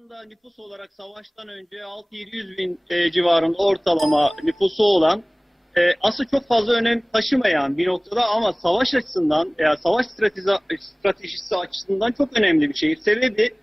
aslında nüfus olarak savaştan önce 6-700 bin e, civarında ortalama nüfusu olan e, aslında çok fazla önem taşımayan bir noktada ama savaş açısından veya savaş stratezi, stratejisi açısından çok önemli bir şehir. Sebebi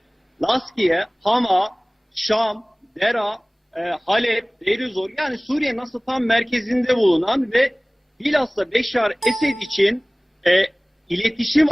Laskiye, Hama, Şam, Dera, e, Halep, Deir-i-Zor yani Suriye'nin aslında tam merkezinde bulunan ve bilhassa Beşar Esed için e, iletişim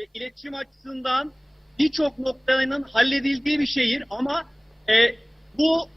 e, iletişim açısından birçok noktanın halledildiği bir şehir ama e, bu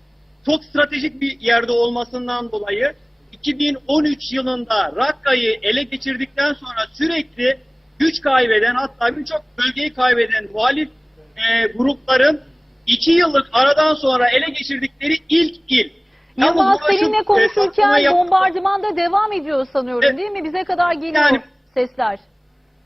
çok stratejik bir yerde olmasından dolayı 2013 yılında Rakka'yı ele geçirdikten sonra sürekli güç kaybeden hatta birçok bölgeyi kaybeden muhalif e, grupların iki yıllık aradan sonra ele geçirdikleri ilk il. Yılmaz seninle konuşurken tartışma yap- bombardıman da devam ediyor sanıyorum Evet. değil mi? Bize kadar geliyor Yani- sesler.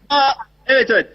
Aa, evet evet.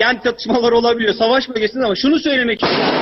Yani çatışmalar olabiliyor savaş bölgesinde ama şunu söylemek istiyorum.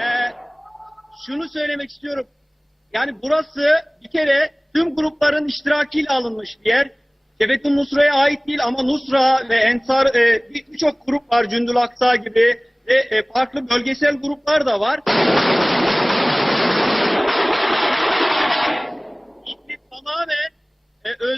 Ee, şunu söylemek istiyorum. Yani burası bir kere tüm grupların iştirakiyle alınmış bir yer. Cebetun Nusra'ya ait değil ama Nusra ve Ensar e, bir- birçok grup var. Cündül Aksa gibi ve e, farklı bölgesel gruplar da var.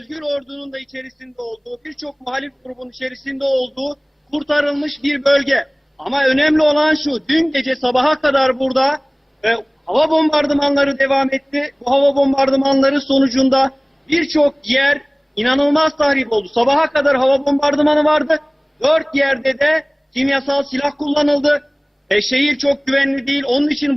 Özgür ordunun da içerisinde olduğu, birçok muhalif grubun içerisinde olduğu kurtarılmış bir bölge. Ama önemli olan şu, dün gece sabaha kadar burada e, hava bombardımanları devam etti. Bu hava bombardımanları sonucunda birçok yer inanılmaz tahrip oldu. Sabaha kadar hava bombardımanı vardı. Dört yerde de kimyasal silah kullanıldı. E, şehir çok güvenli değil. Onun için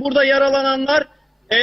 burada yaralananlar e,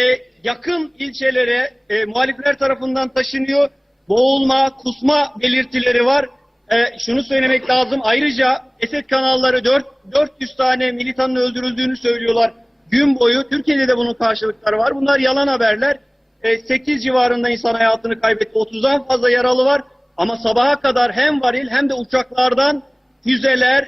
yakın ilçelere e, muhalifler tarafından taşınıyor. Boğulma, kusma belirtileri var. E, şunu söylemek lazım. Ayrıca Esed kanalları 4, 400 tane militanın öldürüldüğünü söylüyorlar. Gün boyu Türkiye'de de bunun karşılıkları var. Bunlar yalan haberler. E, 8 civarında insan hayatını kaybetti. 30'dan fazla yaralı var. Ama sabaha kadar hem varil hem de uçaklardan füzeler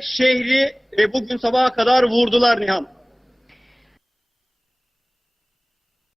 şehri e, bugün sabaha kadar vurdular Nihan.